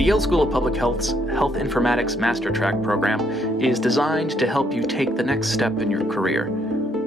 The Yale School of Public Health's Health Informatics MasterTrack program is designed to help you take the next step in your career.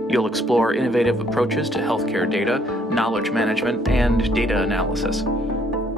You'll explore innovative approaches to healthcare data, knowledge management, and data analysis.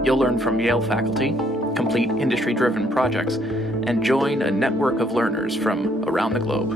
You'll learn from Yale faculty, complete industry driven projects, and join a network of learners from around the globe.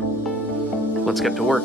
Let's get to work.